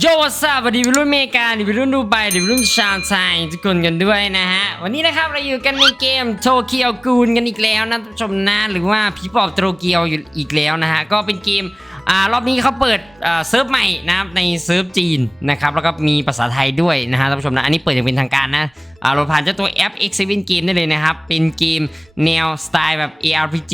โยวัสดีดีวิรุ่นเมกาดีวิรุ่นดูไบดีวิรุ่นชาวไทยทุกคนกันด้วยนะฮะ วันนี้นะครับเราอยู่กันในเกมโตเกียวกูนกันอีกแล้วนะท่านผู้ชมนะหรือว่าผีปอบโตเกียวอยู่อีกแล้วนะฮะ ก็เป็นเกมอ่ารอบนี้เขาเปิดเซิร์ฟใหม่นะครับในเซิร์ฟจีนนะครับแล้วก็มีภาษาไทยด้วยนะฮะท่านผู้ชมนะอันนี้เปิดอย่างเป็นทางการนะอ่าเราผ่านเจ้าตัวแอป X7 Game ได้เลยนะครับเป็นเกมแนวสไตล์แบบ ARPG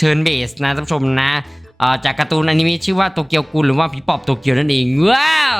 Turn Based นะท่านผู้ชมนะจากการ์ตูนอนิเมะชื่อว่าโตเกียวกูนหรือว่าผีปอบโตเกียวนั่นเองว้าว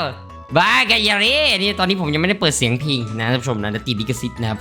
บ้ากันยาเร่นี่ตอนนี้ผมยังไม่ได้เปิดเสียงเพลงนะท่านผู้ชมนะจะติดลิขสิทธิ์นะครับ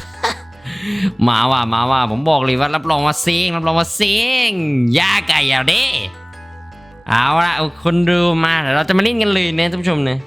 มาว่ามาว่าผมบอกเลยว่ารับรองว่าเซ็งรับรองว่าเซ็งยากกันยาเร่เอาละเอาคนดูมาเดี๋ยวเราจะมาเล่นกันเลยนะท่านผู้ชมนะ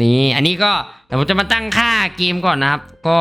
นี่อันนี้ก็เดี๋ยวผมจะมาตั้งค่าเกมก่อนนะครับ ก็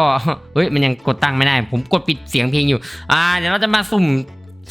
เฮ้ยมันยังกดตั้งไม่ได้ ผมกดปิดเสียงเพลงอยู่ อ่า เดี๋ยวเราจะมาสุ่ม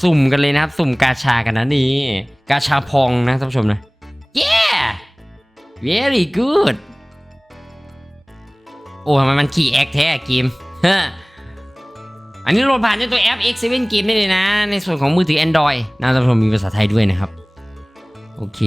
สุ่มกันเลยนะครับ สุ่มกาชากันนะนี่กาชาพองนะท่านผู้ชมนะ very good โอ้ทำไมมันขี่แอคแท้อะเกมฮะอันนี้โหลดผ่านจากตัวแอป X7 เกมได้เลยนะ ในส่วนของมือถือ Android นะท่านผู้ชมมีภาษาไทยด้วยนะครับ โอเค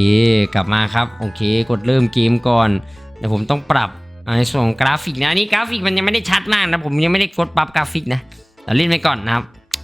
กลับมาครับ โอเค กดเริ่มเกมก่อนเดี๋ยวผมต้องปรับในส่วนของกราฟิกนะอันนี้กราฟิกมันยังไม่ได้ชัดมากนะผมยังไม่ได้กดปรับกราฟิกนะเราเล่นไปก่อนนะครับ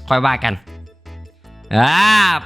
ค่อยว่ากันอ่า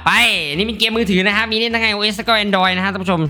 ไปนี่เป็นเกมมือถือนะครับมีเล่นทั้ง iOS แล้วก็ Android นะฮะท่านผู้ชม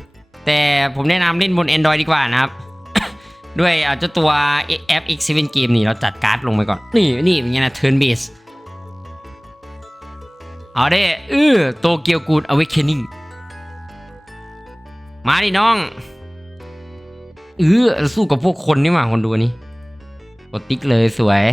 แต่ผมแนะนำเล่นบน Android ดีกว่านะครับ ด้วยอ่าเจ้าตัวแอป X7 เกมนี่เราจัดการ์ดลงไปก่อน นี่นี่เป็นไงนะ Turn Base เอาได้เออโตเกียวกูด Awakening มาดิน้องเออสู้กับพวกคนนี่หว่าคนดูนี้กดติ๊กเลยสวย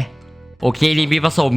โอเคนี่มีผสม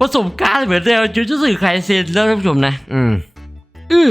ผสมการ์ดเหมือนเดิมจุดจะสื่อใครเซนแล้วท่านผู้ชมนะ อืมอือ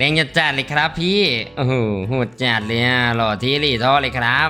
แรงจัดจัดเลยครับพี่โอ้โหหดจัดเลยอะหล่อที่หลีท่อเลยครับ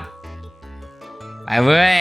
ไปเว้ย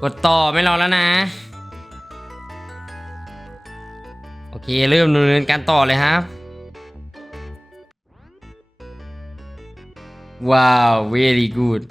กดต่อไม่รอแล้วนะ โอเคเริ่มดำเนินการต่อเลยครับ ว้าว very good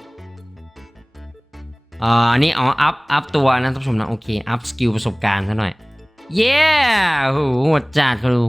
อ่าอันนี้อ๋ออัพ อัพตัวนะท่านผู้ชมนะ โอเค อัพสกิลประสบการณ์ซะหน่อย เย้โหโหดจัดครับดู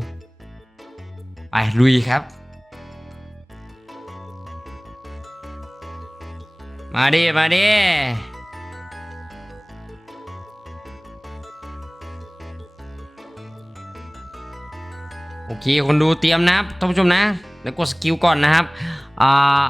ไปลุยครับ มาดิ มาดิโอเค คนดูเตรียมนะครับท่านผู้ชมนะ แล้วกดสกิลก่อนนะครับอ่า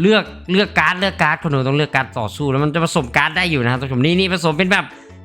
เลือกเลือกการ์ดเลือกการ์ดคนดูต้องเลือกการ์ดต่อสู้แล้วมันจะผสมการ์ดได้อยู่นะครับท่านผู้ชมนี่นี่ผสมเป็นแบบ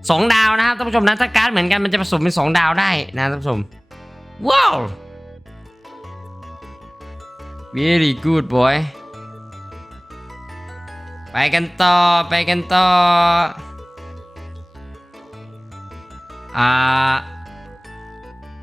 สองดาวนะครับท่านผู้ชมนะถ้าการ์ดเหมือนกันมันจะผสมเป็นสองดาวได้นะท่านผู้ชมว้าว very good boy ไปกันต่อไปกันต่ออ่า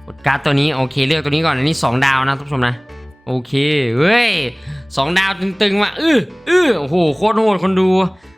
กดการ์ดตัวนี้โอเคเลือกตัวนี้ก่อนอันนี้สองดาวนะท่านผู้ชมนะโอเคเฮ้ยสองดาวตึงๆว่ะอื้ออื้อโอ้โหโคตรโหดคนดู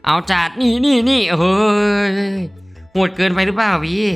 เอาจัดนี่นี่นี่เฮ้ย โหดเกินไปหรือเปล่าพี่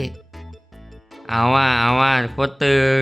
เอาว่ะเอาว่ะโคตรตึง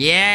เย้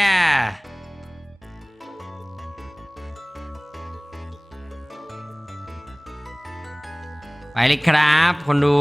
ไปเลยครับ คนดู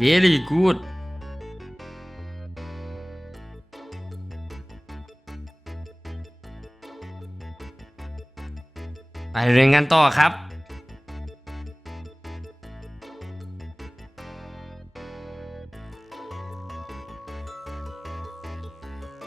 very good ไปเรียนกันต่อครับ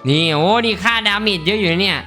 นี่โอ้นี่ค่าดาเมจเยอะอยู่เนี่ย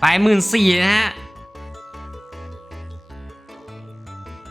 ไปหมื่นสี่นะฮะ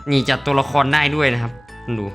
นี่จัดตัวละครได้ด้วยนะครับ ดู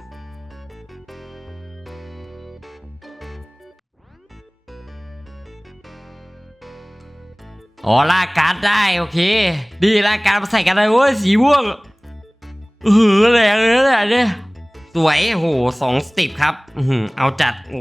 อ๋อลากการ์ดได้โอเค ดีลากการ์ดมาใส่กันได้เว้ยสีม่วงเออแรงเลยนะเนี่ยสวยโหสองสติปครับอือหือเอาจัดโอ้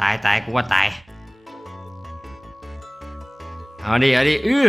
ตายตายกูว่าตายเอาดิเอาดิอือ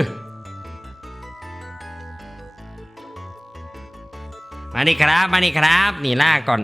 มาดิครับมาดิครับนี่ลากก่อน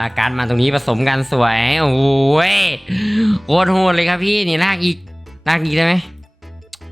ลากการมาตรงนี้ผสมกันสวยโอ้ยโคตรโหดเลยครับพี่นี่ลากอีกลากอีกได้ไหม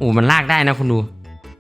อ้มันลากได้นะคุณดู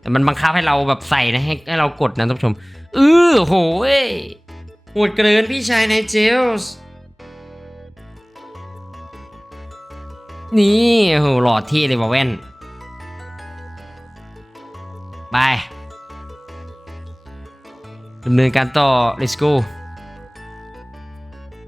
แต่มันบังคับให้เราแบบใส่นะให้ให้เรากดนะท่านผู้ชมเออโหเว้ยโหดเกินพี่ชายในเจลส์นี่โหหล่อเที่เลยว่ะแว่น ไปดำเนินการต่อ let's go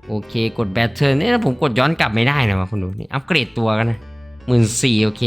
โอเค กดแบตเทิร์นี่ถ้าผมกดย้อนกลับไม่ได้นะวะคุณดูนี่อัปเกรดตัวกันนะหมื่นสี่โอเค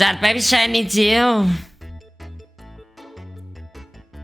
จัดไปพี่ชายในเจล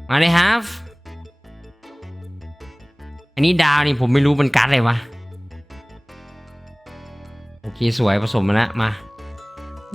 มาเลยครับ อันนี้ดาวนี่ผมไม่รู้มันการ์ดอะไรวะ โอเคสวยผสมมาแล้วมา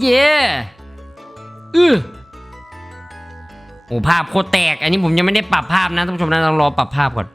เย้อือโอ้ภาพโคตรแตก อันนี้ผมยังไม่ได้ปรับภาพนะท่านผู้ชมนะต้องรอปรับภาพก่อน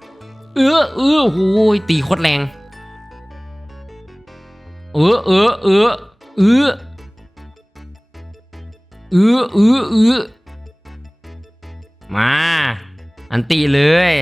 เออเออโอ้ยตีโคตรแรง เออเออเออเออ ออเออเออมา อันตีเลย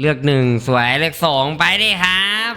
เลือกหนึ่งสวยเลือกสองไปดิครับ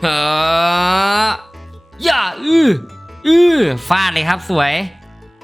เฮ้อย่าอื้ออื้อฟาดเลยครับสวย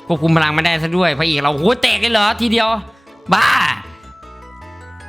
ควบคุมพลังไม่ได้ซะด้วยพระเอกเราโหแตกเลยเหรอทีเดียว บ้า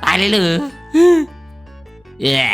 ตายเลยหรือแย่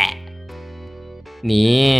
นี่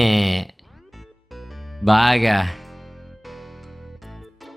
บ้ากะ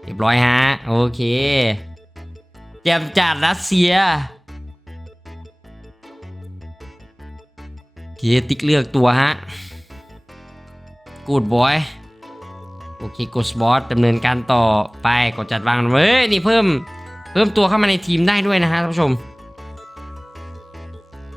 เรียบร้อยฮะ โอเคเตรียมจัดรัสเซียโอเคติ๊กเลือกตัวฮะกูดบอยโอเคกดสบอสดำเนินการต่อไปกดจัดวางเว้ยนี่เพิ่ม เพิ่มตัวเข้ามาในทีมได้ด้วยนะฮะท่านผู้ชม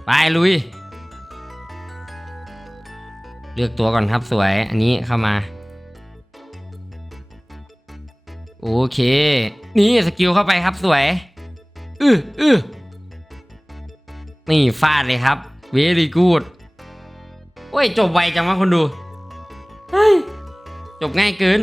ไปลุย เลือกตัวก่อนครับสวย อันนี้เข้ามา โอเค นี่สกิลเข้าไปครับสวยอืออือนี่ฟาดเลยครับ very good โอ้ย จบไวจังวะคนดูเฮ้ยจบง่ายเกิน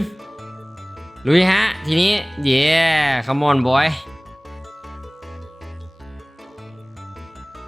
ลุยฮะ ทีนี้ เย้ขมอนบอย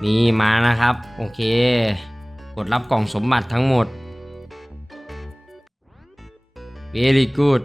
นี่มานะครับ โอเค กดรับกล่องสมบัติทั้งหมด very good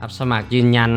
รับสมัครยืนยัน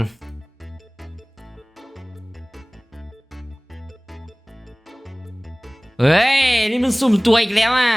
เฮ้ย นี่มันสุ่มตัวอีกแล้วอะ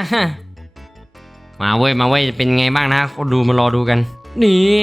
มาเว้ย มาเว้ยจะเป็นไงบ้างนะคนดูมารอดูกัน นี่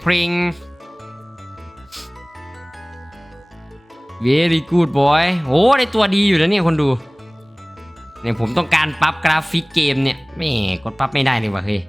เพลง very good boy โอ้ได้ตัวดีอยู่แล้วเนี่ยคนดูเนี่ยผมต้องการปรับกราฟิกเกมเนี่ยแม่กดปรับไม่ได้เลยว่ะเฮ้ย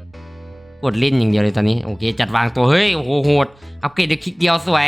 กดเล่นอย่างเดียวเลยตอนนี้โอเค จัดวางตัวเฮ้ยโอ้โหโหดอัปเกรดเดี๋ยวคลิกเดียวสวย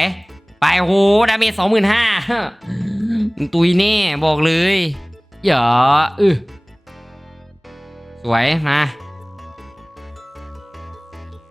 ไปโอ้โหดาเมจสองหมื่นห้าตุยแน่บอกเลยอย่าอือสวยมา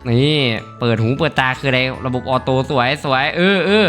นี่เปิดหูเปิดตาคืออะไรระบบออโต้สวยสวยเออเออ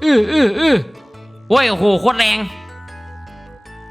เออเออเออโอ้ยโอ้โหโคตรแรง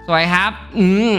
สวยครับ อืม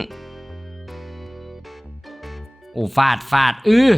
โอ้ฟาดฟาดเออ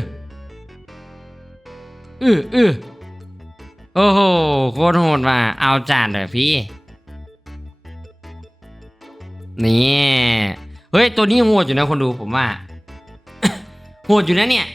เออเออโอ้โหโคตรโหดว่ะเอาจานเลยพี่ นี่เฮ้ย ตัวนี้โหดอยู่นะคนดูผมว่า โหดอยู่นะเนี่ย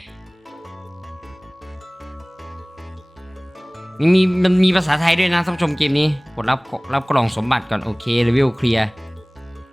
มีมีมันมีภาษาไทยด้วยนะท่านผู้ชมเกมนี้กดรับรับกล่องสมบัติก่อน โอเครีวิวเคลียร์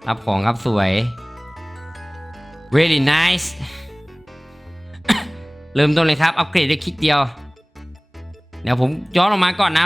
รับของครับสวย very nice เริ่มต้นเลยครับ อัปเกรดได้คลิกเดียว เดี๋ยวผมย้อนออกมาก่อนนะ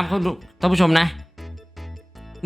ท่านผู้ชมนะ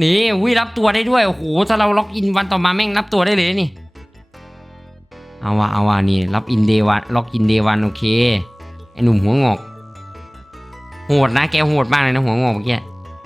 นี่วิรับตัวได้ด้วย โอ้โห ถ้าเราล็อกอินวันต่อมาแม่งรับตัวได้เลยนี่ เอาวะเอาวะนี่ รับอินเดวันล็อกอินเดวันโอเค ไอหนุ่มหัวงอก โหดนะ แกโหดมากเลยนะหัวงอกเมื่อกี้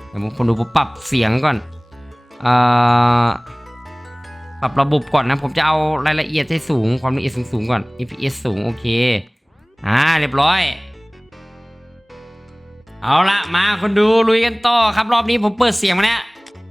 เดี๋ยวผมคนดูผมปรับเสียงก่อนเอ่อปรับระบบก่อนนะ ผมจะเอารายละเอียดให้สูง ความละเอียดสูงๆก่อน FPS สูง โอเค อ่าเรียบร้อย เอาละมาคนดูลุยกันต่อครับรอบนี้ผมเปิดเสียงมาแล้ว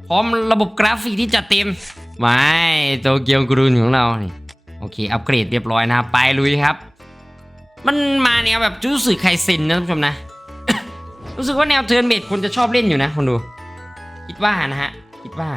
พร้อมระบบกราฟิกที่จัดเต็มไม่โตเกียวกรูนของเรานี่โอเค อัปเกรดเรียบร้อยนะครับไปลุยครับ มันมาแนวแบบจูสึไคเซนนะท่านผู้ชมนะ รู้สึกว่าแนวเทิร์นเบดคนจะชอบเล่นอยู่นะคนดู คิดว่านะฮะ คิดว่า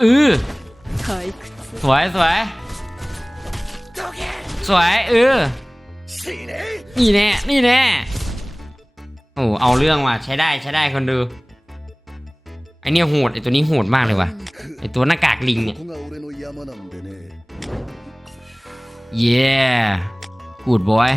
เออ退屈สวยสวย สวยเออ นี่แน่ นี่แน่ โอ้เอาเรื่องว่ะใช้ได้ใช้ได้คนดูไอเนี่ยโหดไอตัวนี้โหดมากเลยว่ะไอตัวหน้ากากลิงเนี่ยเย่กูดบอย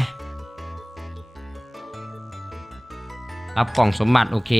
รับกล่องสมบัติโอเค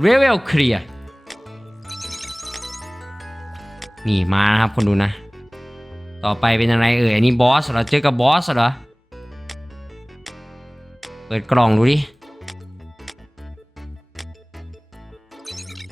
เรเวลเคลียร์นี่มานะครับคนดูนะ ต่อไปเป็นอะไรเอ่ยอันนี้บอสเหรอเจอกับบอสเหรอ เปิดกล่องดูดิ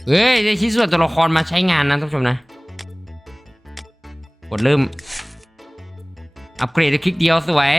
เฮ้ย ได้ชิ้นส่วนตัวละครมาใช้งานนะท่านผู้ชมนะ กดเริ่ม อัปเกรดคลิกเดียวสวย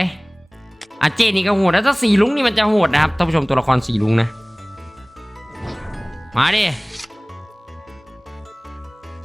อาเจนี่ก็โหดแล้วถ้าสีลุงนี่มันจะโหดนะครับท่านผู้ชมตัวละครสีลุงนะ มาดิ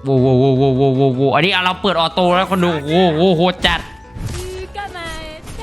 โว้โว้โว้โว้โว้โว้อันนี้เราเปิดออโต้แล้วคนดูโว้โว้โหจัด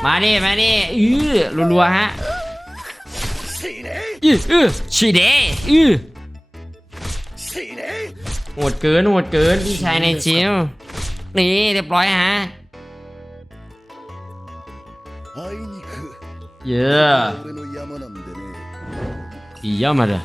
มาดิมาดิอื้อรัวๆฮะอื้อชีเดอื้อโหดเกินโหดเกินพี่ชายในชิวนี่เรียบร้อยฮะเยอะเยี่มมาเลย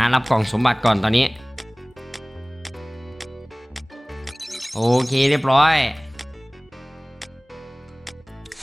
ารับกล่องสมบัติก่อนตอนนี้ โอเคเรียบร้อย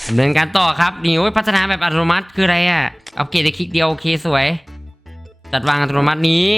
ดำเนินการต่อครับนี่โอ้ยพัฒนาแบบอัตโนมัติคืออะไรอะอัปเกรดได้คลิกเดียวโอเคสวย จัดวางอัตโนมัตินี้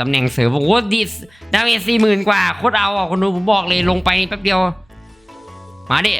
ตำแหน่งเสริมโอ้โหดิสดาเมจสี่หมื่นกว่าโคตรเอาอะคนดูผมบอกเลยลงไปแป๊บเดียว มาดิ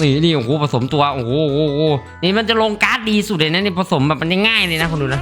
นี่นี่โอ้โหผสมตัวโอ้โหโอ้โหนี่มันจะลงการ์ดดีสุดเลยนะนี่ผสมแบบมันง่ายเลยนะคุณดูนะ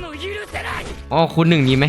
อ้คูณหนึ่งดีไหม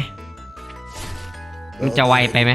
มันจะไวไปไหม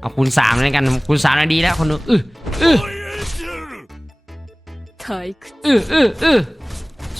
เอาคูณสามเลยกันคูณสามดีแล้วคนนึงอื้ออื้ออ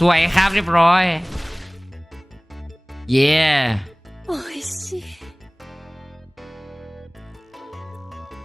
สวยครับเรียบร้อย เย่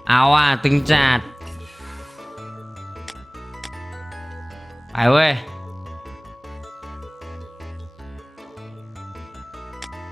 เอาอะตึงจัด ไปเว้ย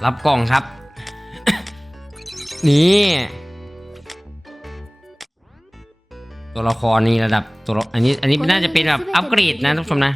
รับกล่องครับ นี่ ตัวละครนี่ระดับตัวอันนี้ อันนี้น่าจะเป็นแบบอัปเกรดนะท่านผู้ชมนะ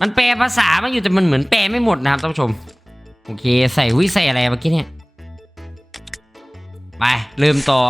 มันแปลภาษามันอยู่แต่มันเหมือนแปลไม่หมดนะครับท่านผู้ชม โอเค ใส่วิใส่อะไรเมื่อกี้เนี่ย ไปเริ่มต่อ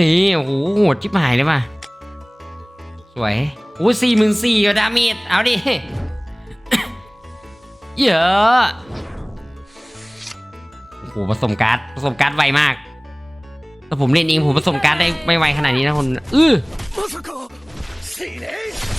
นี่โอ้โหโหดชิบหายเลยว่ะ สวยโอ้สี่หมื่นสี่ก็ดาเมจเอาดิ เยอะโอ้โหผสมการ์ดผสมการ์ดไวมากแต่ผมเล่นเองผมผสมการ์ดได้ไม่ไวขนาดนี้นะคนอื้อ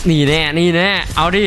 นี่แน่นี่แน่เอาดิ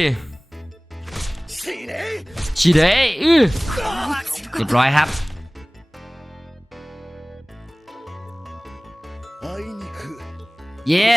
ชีเดย์อื้อเรียบร้อยครับเย้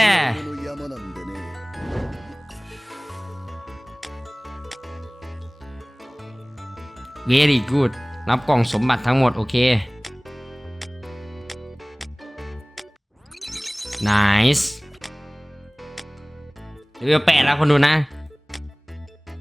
very good รับกล่องสมบัติทั้งหมดโอเค nice เรือแปดแล้วคนดูนะ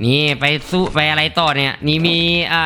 นี่ไปสู้ไปอะไรต่อเนี่ย นี่มีอ่า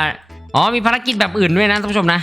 อ๋อมีภารกิจแบบอื่นด้วยนะท่านผู้ชมนะ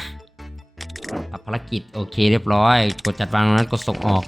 รับภารกิจโอเคเรียบร้อย กดจัดวางตรงนั้นกดส่งออก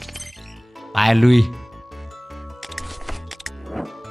ไปลุย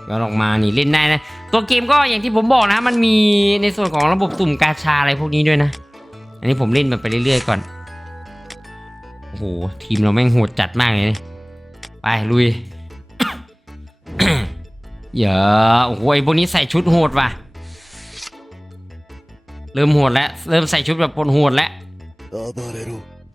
ก็ออกมานี่เล่นได้นะ ตัวเกมก็อย่างที่ผมบอกนะ มันมีในส่วนของระบบสุ่มกาชาอะไรพวกนี้ด้วยนะ อันนี้ผมเล่นมันไปเรื่อยๆก่อน โอ้โห ทีมเราแม่งโหดจัดมากเลยนะไปลุยเยอะโอ้โหไอ้พวกนี้ใส่ชุดโหดว่ะ เริ่มโหดแล้ว เริ่มใส่ชุดแบบปนโหดแล้ว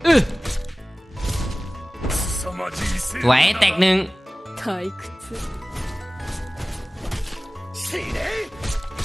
อื้วยแตกหนึ่ง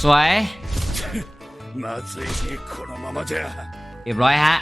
สวยเรียบร้อยฮะ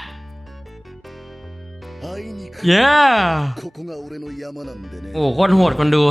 เย้โอ้คนโหดคนดู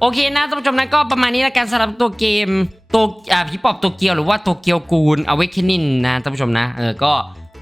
โอเคนะท่านผู้ชมนะก็ประมาณนี้ละกันสำหรับตัวเกมตัวอ่าผีปอบตัวเกียวหรือว่าตัวเกียวกูลเอาไว้คนินนะท่านผู้ชมนะเออก็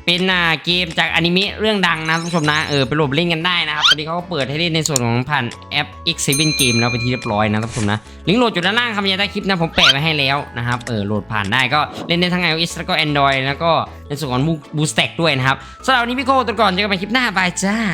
เป็นอ่าเกมจากอนิเมะเรื่องดังนะท่านผู้ชมนะเออไปโหลดเล่นกันได้นะครับตอนนี้เขาก็เปิดให้เล่นในส่วนของผ่านแอป X7 Game แล้วไปที่เรียบร้อยนะท่านผู้ชมนะลิงก์โหลดอยู่ด้านล่างคำบรรยายใต้คลิปนะผมแปะไว้ให้แล้วนะครับเออโหลดผ่านได้ก็เล่นได้ทั้ง iOS แล้วก็ Android แล้วก็ในส่วนของ Boost Stack ด้วยนะครับสำหรับวันนี้พี่โคตัวก่อนเจอกันใหม่คลิปหน้าบายจ้า